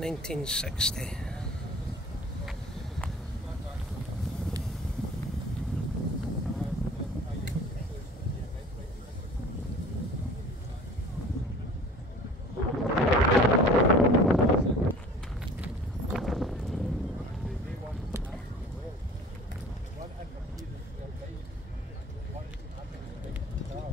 1960.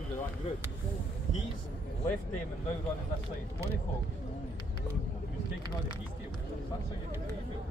That group. He's left them and now running this side. Tony Fogg, taking on the peace. That's how you the email.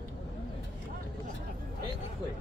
Technically,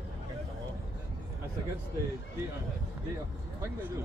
it's against the data, data thing they do.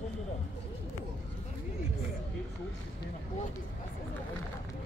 vamos you.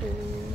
Dun.